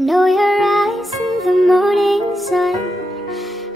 know your eyes in the morning sun.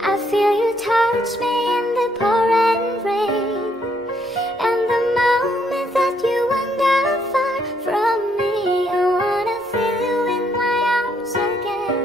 I feel you touch me in the pouring rain. And the moment that you wander far from me, I wanna feel you in my arms again.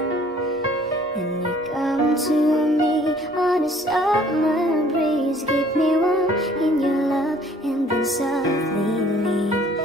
Then you come to me on a summer breeze, keep me warm in your love, and then softly leave.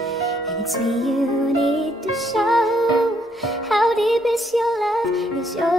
And it's me you need to show. Love?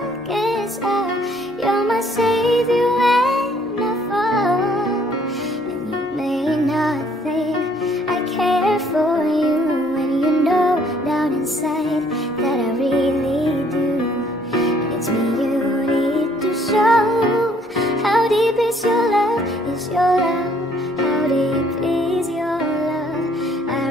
Deepest,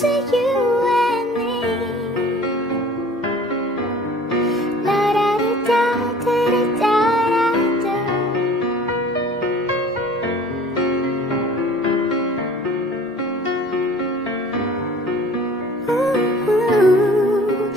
to you and me. La da da da da da da da. Ooh,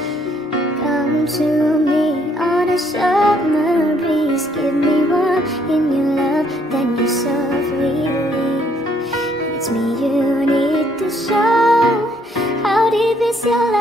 Come to me on a summer breeze. Give me one in your love, then you softly leave. It's me you need to